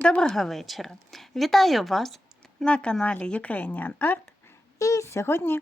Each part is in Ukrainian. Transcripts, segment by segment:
Доброго вечора! Вітаю вас на каналі Ukrainian Art. І сьогодні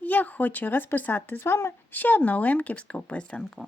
я хочу розписати з вами ще одну лемківську писанку.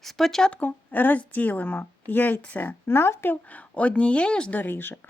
Спочатку розділимо яйце навпіл однією з доріжок.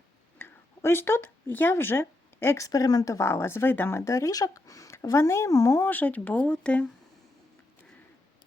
Ось тут я вже експериментувала з видами доріжок. Вони можуть бути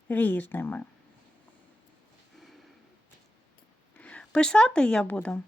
різними. Писати я буду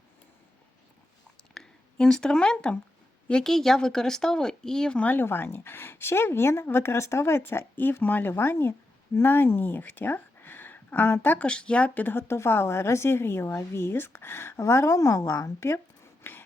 інструментом, який я використовую і в малюванні. Ще він використовується і в малюванні на нігтях. А також я підготувала, розігріла віск в аромалампі.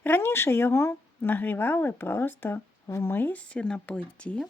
Раніше його нагрівали просто в мисці на плиті.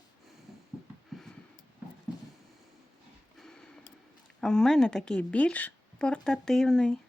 А в мене такий більш портативний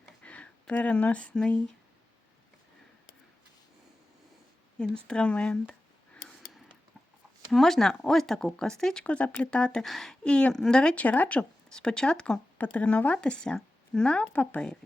переносний інструмент. Можна ось таку косичку заплітати. І, до речі, раджу спочатку потренуватися на папері.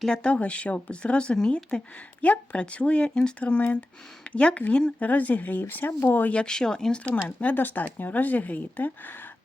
Для того, щоб зрозуміти, як працює інструмент, як він розігрівся, бо якщо інструмент недостатньо розігріти,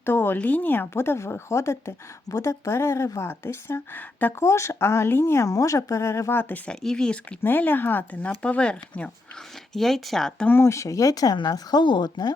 то лінія буде виходити, буде перериватися. Також лінія може перериватися і віск не лягати на поверхню яйця, тому що яйце в нас холодне.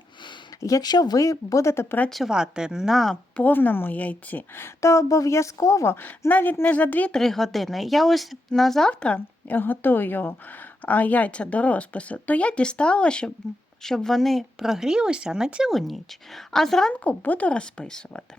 Якщо ви будете працювати на повному яйці, то обов'язково навіть не за 2-3 години. Я ось на завтра готую яйця до розпису, то я дістала, щоб щоб вони прогрілися на цілу ніч, а зранку буду розписувати.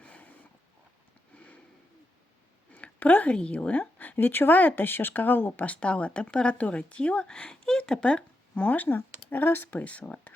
Прогріли, відчуваєте, що шкаралупа стала температури тіла, і тепер можна розписувати.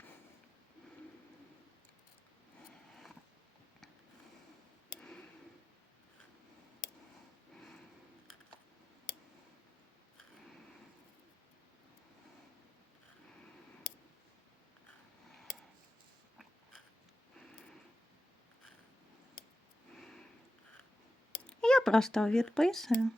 Я просто відписую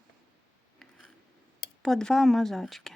по два мазочки.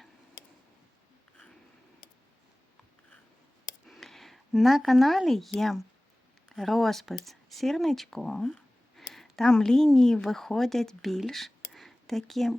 На каналі є розпис сірничком. Там лінії виходять більш такі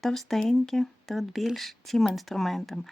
товстенькі, тут більш цим інструментом,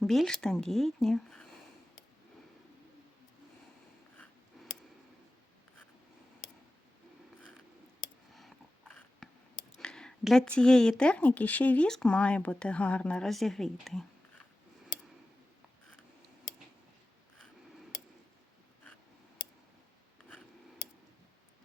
більш тендітні. Для цієї техніки ще й віск має бути гарно розігрітий.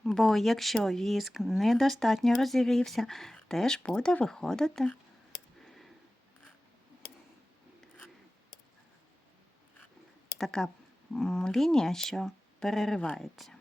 Бо якщо віск недостатньо розігрівся, теж буде виходити така лінія, що переривається.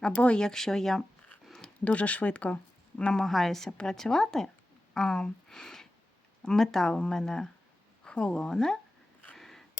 Або якщо я дуже швидко намагаюся працювати, а метал у мене холоне,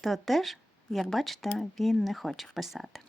то теж, як бачите, він не хоче писати.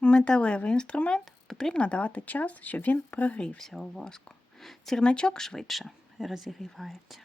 Металевий інструмент потрібно давати час, щоб він прогрівся у воску. Цірничок швидше розігрівається.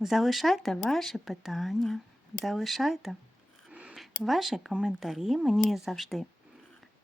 Залишайте ваші питання, залишайте ваші коментарі. Мені завжди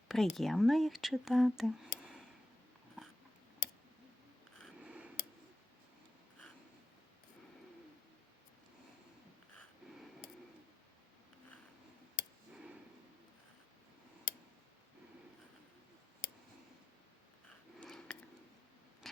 приємно їх читати.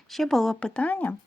Ще було питання,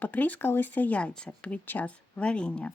потріскалися яйця під час варіння.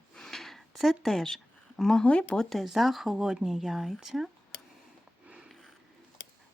Це теж могли бути захолодні яйця.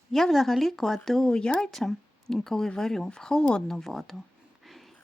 Я взагалі кладу яйця, коли варю, в холодну воду.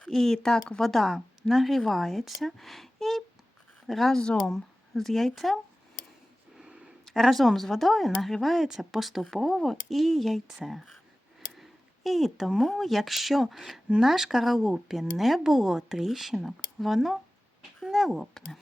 І так вода нагрівається і разом з яйцем, разом з водою нагрівається поступово і яйце. І тому, якщо на шкаралупі не було тріщинок, воно не лопне.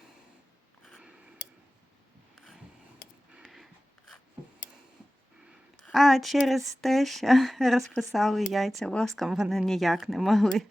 А через те, що розписали яйця воском, вони ніяк не могли.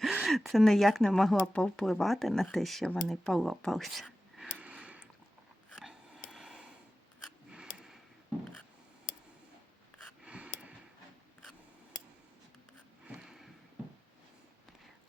Це ніяк не могло повпливати на те, що вони полопалися.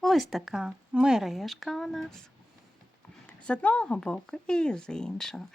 Ось така мережка у нас з одного боку і з іншого.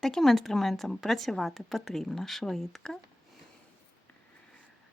Таким інструментом працювати потрібно швидко.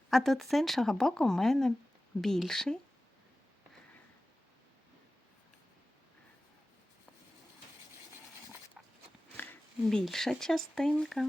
А тут з іншого боку в мене більший. Більша частинка.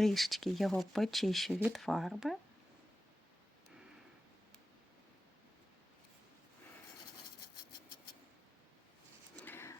Трішечки його почищу від фарби.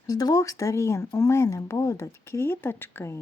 З двох сторін у мене будуть квіточки.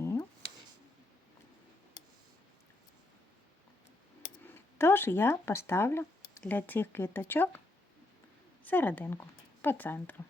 Тож я поставлю для цих квіточок серединку по центру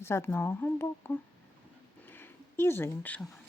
з одного боку і з іншого.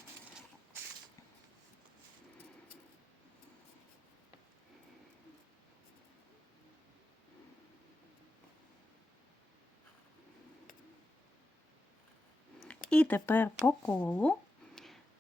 І тепер по колу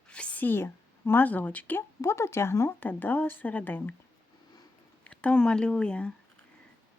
всі мазочки буду тягнути до серединки. Хто малює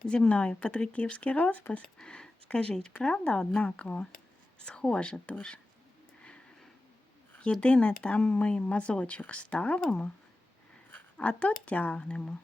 зі мною Петриківський розпис, скажіть, правда, однаково? Схоже дуже. Єдине, там ми мазочок ставимо, а то тягнемо.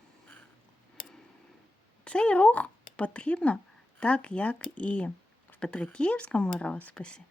Цей рух потрібно так, як і в Петриківському розписі,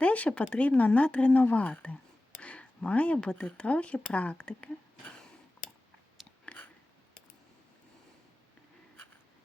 дещо потрібно натренувати. Має бути трохи практики.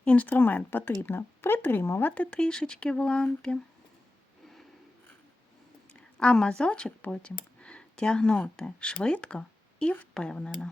Інструмент потрібно притримувати трішечки в лампі, а мазочок потім тягнути швидко і впевнено.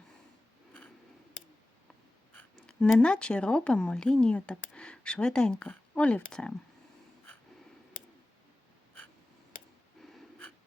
Неначе робимо лінію так швиденько олівцем.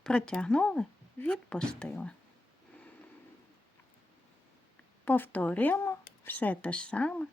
Протягнули, відпустили. Повторюємо все те ж саме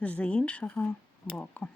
з іншого боку.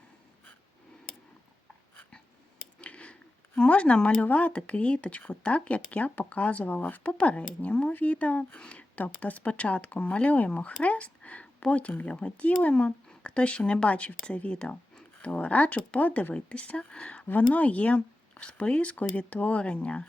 Можна малювати квіточку так, як я показувала в попередньому відео. Тобто спочатку малюємо хрест, потім його ділимо. Хто ще не бачив це відео, то раджу подивитися. Воно є в списку відтворення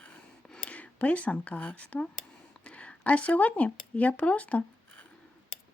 писанкарства. А сьогодні я просто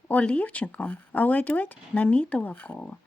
олівчиком ледь-ледь намітила коло.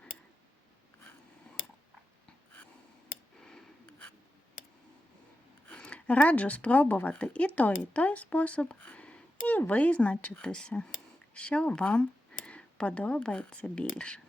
Раджу спробувати і той, і той спосіб, і визначитися, що вам подобається більше.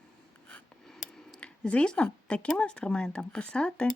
Звісно, таким інструментом писати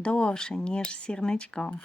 довше, ніж сірничком.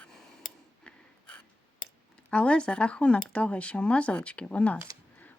Але за рахунок того, що мазочків у нас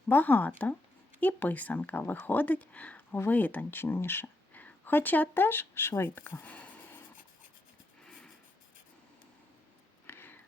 багато, і писанка виходить витонченіше, хоча теж швидко.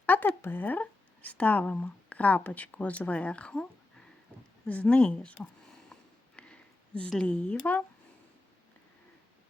А тепер ставимо крапочку зверху, знизу, зліва,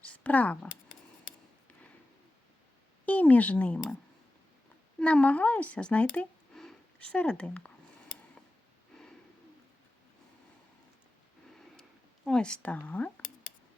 справа. І між ними намагаюся знайти серединку. Ось так.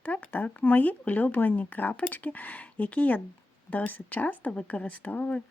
Так, так, мої улюблені крапочки, які я досить часто використовую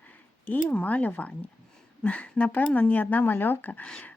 і в малюванні. Напевно, ні одна мальовка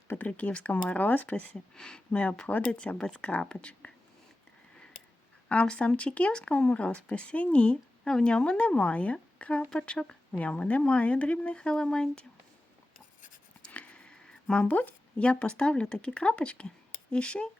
в Петриківському розписі не обходиться без крапочок. А в Самчиківському розписі ні, в ньому немає крапочок, в ньому немає дрібних елементів. Мабуть, я поставлю такі крапочки і ще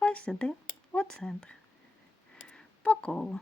ось сюди, у центр, по колу.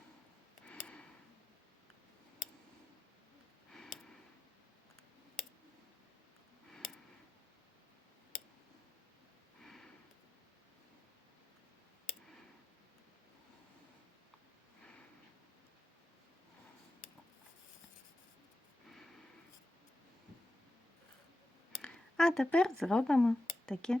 А тепер зробимо такі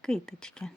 киточки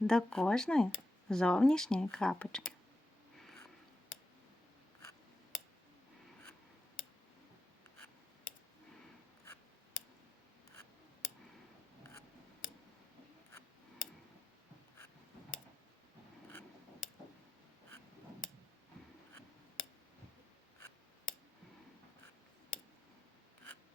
до кожної зовнішньої крапочки.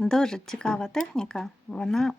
Дуже цікава техніка, вона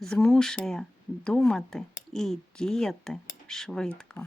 змушує думати і діяти швидко.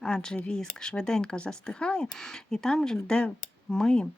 Адже віск швиденько застигає, і там, де ми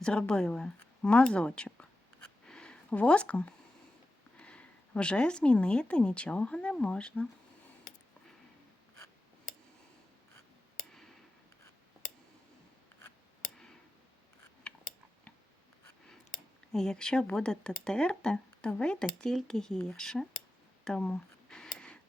зробили мазочок воском, вже змінити нічого не можна. І якщо будете терти, то вийде тільки гірше. Тому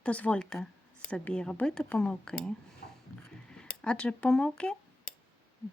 дозвольте собі робити помилки. Адже помилки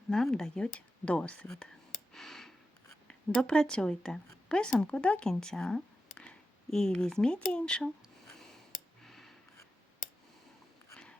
нам дають досвід. Допрацюйте писанку до кінця і візьміть іншу.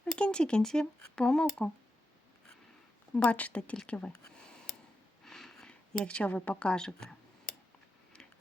В кінці кінці помилку бачите тільки ви. Якщо ви покажете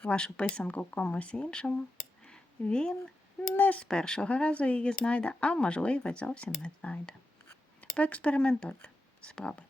вашу писанку комусь іншому, він не з першого разу її знайде, а можливо, зовсім не знайде. Поекспериментуйте, спробуйте.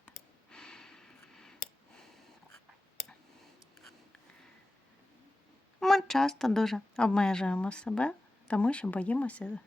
Ми часто дуже обмежуємо себе, тому що боїмося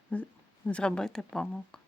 зробити помилку.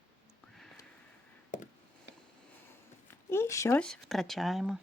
І щось втрачаємо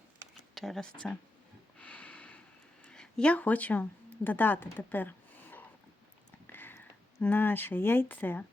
через це. Я хочу додати тепер наше яйце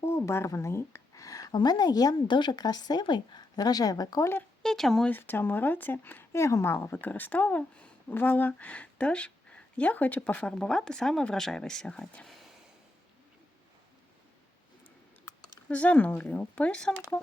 у барвник. У мене є дуже красивий рожевий колір, і чомусь в цьому році я його мало використовувала. Тож я хочу пофарбувати саме в рожевий сьогодні. Занурюю писанку.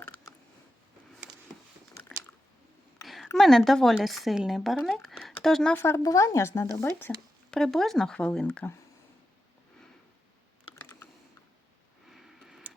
У мене доволі сильний барвник, тож на фарбування знадобиться приблизно хвилинка.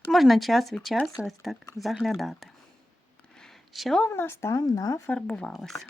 Можна час від часу ось так заглядати. Що в нас там нафарбувалося?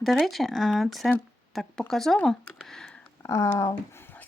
До речі, це так показово.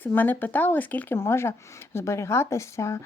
Мене питали, скільки може зберігатися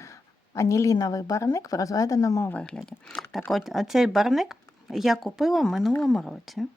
аніліновий барник в розведеному вигляді. Так от, цей барник я купила в минулому році.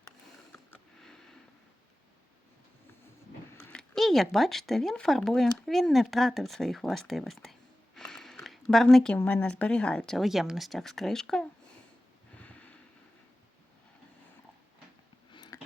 І, як бачите, він фарбує, він не втратив своїх властивостей. Барвники в мене зберігаються у ємностях з кришкою.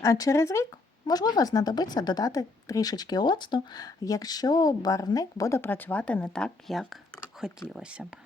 А через рік, можливо, знадобиться додати трішечки оцту, якщо барвник буде працювати не так, як хотілося б.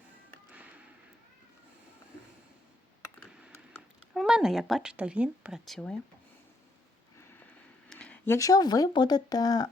У мене, як бачите, він працює. Якщо ви будете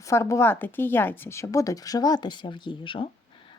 фарбувати ті яйця, що будуть вживатися в їжу,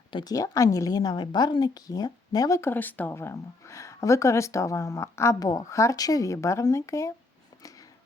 тоді анілінові барвники не використовуємо. Використовуємо або харчові барвники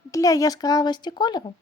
для яскравості кольору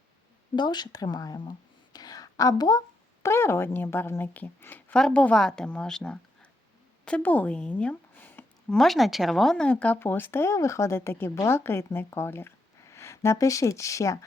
довше тримаємо, або природні барвники. Фарбувати можна цибулиням, можна червоною капустою, виходить такий блакитний колір. Напишіть ще,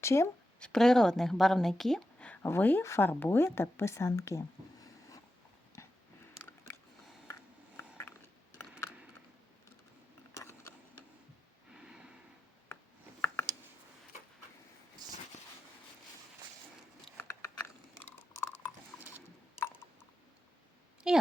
чим з природних барвників ви фарбуєте писанки.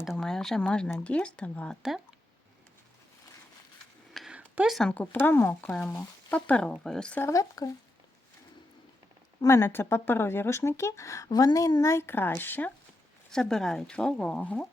Думаю, вже можна діставати. Писанку промокуємо паперовою серветкою. У мене це паперові рушники, вони найкраще забирають вологу.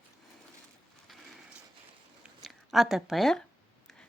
А тепер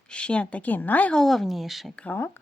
ще такий найголовніший крок.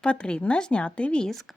Потрібно зняти віск.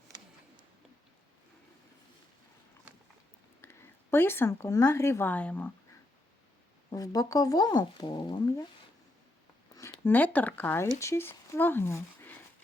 Писанку нагріваємо в боковому полум'я, не торкаючись вогню.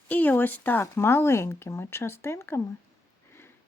І ось так маленькими частинками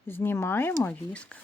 знімаємо віск.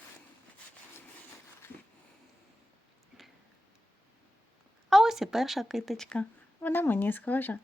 А ось і перша киточка. Вона мені схожа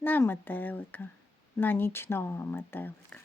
на метелика, на нічного метелика.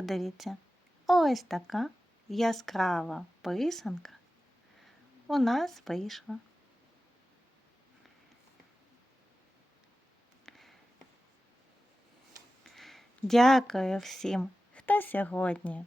Подивіться, ось така яскрава писанка у нас вийшла. Дякую всім, хто сьогодні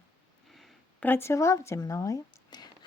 працював зі мною,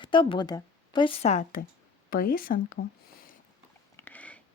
хто буде писати писанку.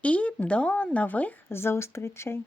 І до нових зустрічей.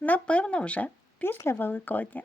Напевно, вже після Великодня.